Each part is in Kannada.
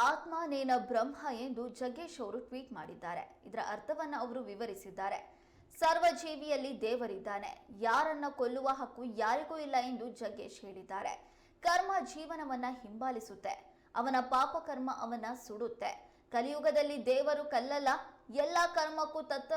ಆತ್ಮನೇನ ಬ್ರಹ್ಮ ಎಂದು ಜಗ್ಗೇಶ್ ಅವರು ಟ್ವೀಟ್ ಮಾಡಿದ್ದಾರೆ. ಇದರ ಅರ್ಥವನ್ನ ಅವರು ವಿವರಿಸಿದ್ದಾರೆ. ಸರ್ವಜೀವಿಯಲ್ಲಿ ದೇವರಿದ್ದಾನೆ. ಯಾರನ್ನ ಕೊಲ್ಲುವ ಹಕ್ಕು ಯಾರಿಗೂ ಇಲ್ಲ ಎಂದು ಜಗ್ಗೇಶ್ ಹೇಳಿದ್ದಾರೆ. ಕರ್ಮ ಜೀವನವನ್ನ ಹಿಂಬಾಲಿಸುತ್ತೆ. ಅವನ ಪಾಪ ಕರ್ಮ ಅವನ ಸುಡುತ್ತೆ. ಕಲಿಯುಗದಲ್ಲಿ ದೇವರು ಕಲ್ಲಲ್ಲ, ಎಲ್ಲ ಕರ್ಮಕ್ಕೂ ತತ್ತ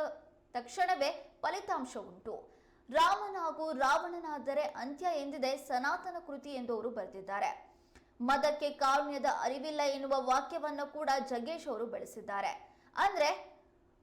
ತಕ್ಷಣವೇ ಫಲಿತಾಂಶ ಉಂಟು. ರಾಮನಾಗೂ ರಾವಣನಾದರೆ ಅಂತ್ಯ ಎಂದಿದೆ ಸನಾತನ ಕೃತಿ ಎಂದು ಅವರು ಬರೆದಿದ್ದಾರೆ. ಮದಕ್ಕೆ ಕಾರುಣ್ಯದ ಅರಿವಿಲ್ಲ ಎನ್ನುವ ವಾಕ್ಯವನ್ನು ಕೂಡ ಜಗ್ಗೇಶ್ ಅವರು ಬೆಳೆಸಿದ್ದಾರೆ. ಅಂದ್ರೆ,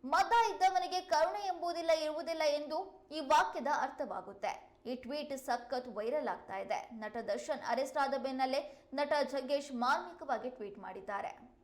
ಮದ ಇದ್ದವನಿಗೆ ಕರುಣೆ ಎಂಬುದಿಲ್ಲ, ಇರುವುದಿಲ್ಲ ಎಂದು ಈ ವಾಕ್ಯದ ಅರ್ಥವಾಗುತ್ತೆ. ಈ ಟ್ವೀಟ್ ಸಖತ್ ವೈರಲ್ ಆಗ್ತಾ ಇದೆ. ನಟ ದರ್ಶನ್ ಅರೆಸ್ಟ್ ಆದ ಬೆನ್ನಲ್ಲೇ ನಟ ಜಗ್ಗೇಶ್ ಮಾರ್ಮಿಕವಾಗಿ ಟ್ವೀಟ್ ಮಾಡಿದ್ದಾರೆ.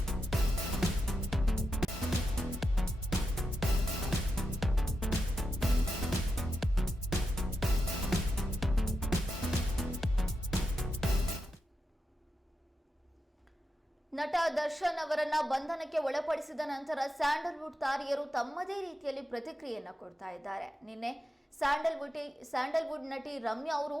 ನಟ ದರ್ಶನ್ ಅವರನ್ನ ಬಂಧನಕ್ಕೆ ಒಳಪಡಿಸಿದ ನಂತರ ಸ್ಯಾಂಡಲ್ವುಡ್ ತಾರಿಯರು ತಮ್ಮದೇ ರೀತಿಯಲ್ಲಿ ಪ್ರತಿಕ್ರಿಯೆಯನ್ನ ಕೊಡ್ತಾ ಇದ್ದಾರೆ. ನಿನ್ನೆ ಸ್ಯಾಂಡಲ್ವುಡ್ ಸ್ಯಾಂಡಲ್ವುಡ್ ನಟಿ ರಮ್ಯಾ ಅವರು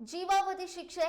ಜೀವಾವಧಿ ಶಿಕ್ಷೆ,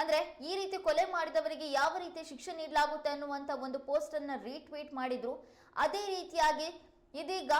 ಅಂದ್ರೆ ಈ ರೀತಿ ಕೊಲೆ ಮಾಡಿದವರಿಗೆ ಯಾವ ರೀತಿ ಶಿಕ್ಷೆ ನೀಡಲಾಗುತ್ತೆ ಅನ್ನುವಂತ ಒಂದು ಪೋಸ್ಟ್ ಅನ್ನ ರೀಟ್ವೀಟ್ ಮಾಡಿದ್ರು. ಅದೇ ರೀತಿಯಾಗಿ ಇದೀಗ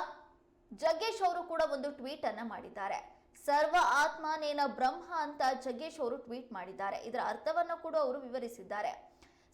ಜಗ್ಗೇಶ್ ಅವರು ಕೂಡ ಒಂದು ಟ್ವೀಟ್ ಅನ್ನ ಮಾಡಿದ್ದಾರೆ. ಸರ್ವ ಆತ್ಮನೇನ ಬ್ರಹ್ಮ ಅಂತ ಜಗ್ಗೇಶ್ ಅವರು ಟ್ವೀಟ್ ಮಾಡಿದ್ದಾರೆ. ಇದರ ಅರ್ಥವನ್ನು ಕೂಡ ಅವರು ವಿವರಿಸಿದ್ದಾರೆ.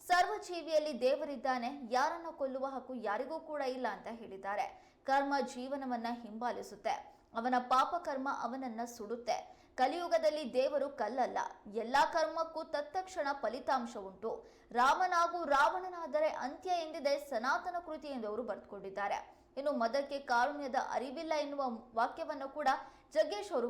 ಸರ್ವ ಜೀವಿಯಲ್ಲಿ ದೇವರಿದ್ದಾನೆ, ಯಾರನ್ನ ಕೊಲ್ಲುವ ಹಕ್ಕು ಯಾರಿಗೂ ಕೂಡ ಇಲ್ಲ ಅಂತ ಹೇಳಿದ್ದಾರೆ. ಕರ್ಮ ಜೀವನವನ್ನ ಹಿಂಬಾಲಿಸುತ್ತೆ. ಅವನ ಪಾಪ ಕರ್ಮ ಅವನನ್ನ ಸುಡುತ್ತೆ. ಕಲಿಯುಗದಲ್ಲಿ ದೇವರು ಕಲ್ಲಲ್ಲ. ಎಲ್ಲಾ ಕರ್ಮಕ್ಕೂ ತತ್ತಕ್ಷಣ ಫಲಿತಾಂಶ ಉಂಟು. ರಾಮನಾಗೂ ರಾವಣನಾದರೆ ಅಂತ್ಯ ಎಂದಿದೆ ಸನಾತನ ಕೃತಿ ಎಂದು ಅವರು ಬರೆದುಕೊಂಡಿದ್ದಾರೆ. ಇನ್ನು ಮದಕ್ಕೆ ಕಾರುಣ್ಯದ ಅರಿವಿಲ್ಲ ಎನ್ನುವ ವಾಕ್ಯವನ್ನು ಕೂಡ ಜಗ್ಗೇಶ್ ಅವರು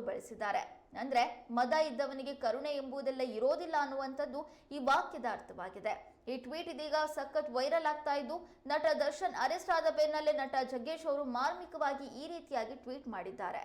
ಬಳಸಿದ್ದಾರೆ. ಅಂದ್ರೆ ಮದ ಇದ್ದವನಿಗೆ ಕರುಣೆ ಎಂಬುದೆಲ್ಲ ಇರೋದಿಲ್ಲ ಅನ್ನುವಂಥದ್ದು ಈ ವಾಕ್ಯದ ಅರ್ಥವಾಗಿದೆ. ಈ ಟ್ವೀಟ್ ಇದೀಗ ಸಖತ್ ವೈರಲ್ ಆಗ್ತಾ ಇದ್ದು, ನಟ ದರ್ಶನ್ ಅರೆಸ್ಟ್ ಆದ ಬೆನ್ನಲ್ಲೇ ನಟ ಜಗ್ಗೇಶ್ ಅವರು ಮಾರ್ಮಿಕವಾಗಿ ಈ ರೀತಿಯಾಗಿ ಟ್ವೀಟ್ ಮಾಡಿದ್ದಾರೆ.